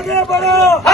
आगे बढ़ो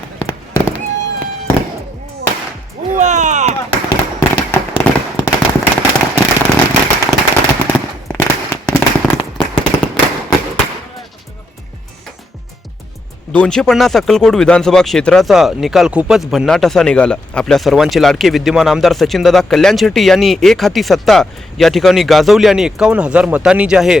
दोनशे पन्नास अक्कलकोट विधानसभा क्षेत्राचा निकाल खूपच भन्नाट असा निघाला. आपल्या सर्वांचे लाडके विद्यमान आमदार सचिनदादा कल्याण शेट्टी यांनी एक हाती सत्ता या ठिकाणी गाजवली आणि एकावन्न हजार मतांनी जे आहे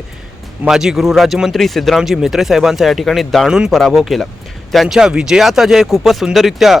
माजी गृहराज्यमंत्री सिद्धरामजी म्हेत्रे साहेबांचा या ठिकाणी दाणून पराभव केला. त्यांच्या विजयाचा जे आहे खूपच सुंदररित्या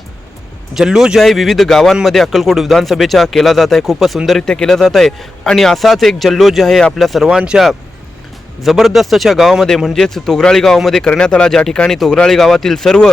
जल्लोष जे आहे विविध गावांमध्ये अक्कलकोट विधानसभेच्या केला जात आहे खूपच सुंदररित्या केला जात आहे. आणि असाच एक जल्लोष जे आहे आपल्या सर्वांच्या जबरदस्तच्या गावामध्ये म्हणजेच तोगराळी गावामध्ये करण्यात आला. ज्या ठिकाणी तोगराळी गावातील सर्व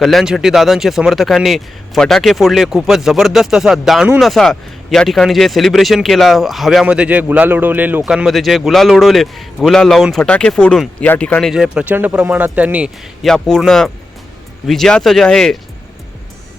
कल्याण शेट्टी दादांचे समर्थकांनी फटाके फोडले खूपच जबरदस्त असा दाणून असा या ठिकाणी जे सेलिब्रेशन केला हव्यामध्ये जे गुलाल उडवले लोकांमध्ये जे गुलाल उडवले गुलाल लावून फटाके फोडून या ठिकाणी जे प्रचंड प्रमाणात त्यांनी या पूर्ण विजयाचं जे आहे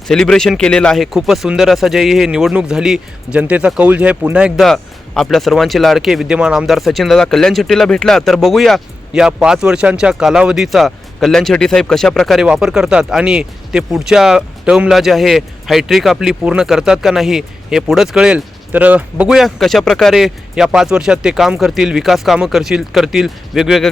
सेलिब्रेशन केलेलं आहे. खूपच सुंदर असं जे हे निवडणूक झाली. जनतेचा कौल जे आहे पुन्हा एकदा आपल्या सर्वांचे लाडके विद्यमान आमदार सचिनदादा कल्याण शेट्टीला भेटला. तर बघूया या पाच वर्षांच्या कालावधीचा कल्याण शेट्टी साहेब कशा प्रकारे वापर करतात आणि ते पुढच्या टर्मला जे आहे हायट्रिक आपली पूर्ण करतात का नाही हे पुढंच कळेल. तर बघूया कशा प्रकारे या पाच वर्षात ते काम करतील विकास कामं करशील करतील वेगवेगळ्या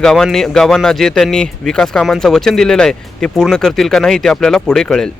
गावांनी गावांना जे त्यांनी विकास कामांचं वचन दिलेलं आहे ते पूर्ण करतील का नाही ते आपल्याला पुढे कळेल.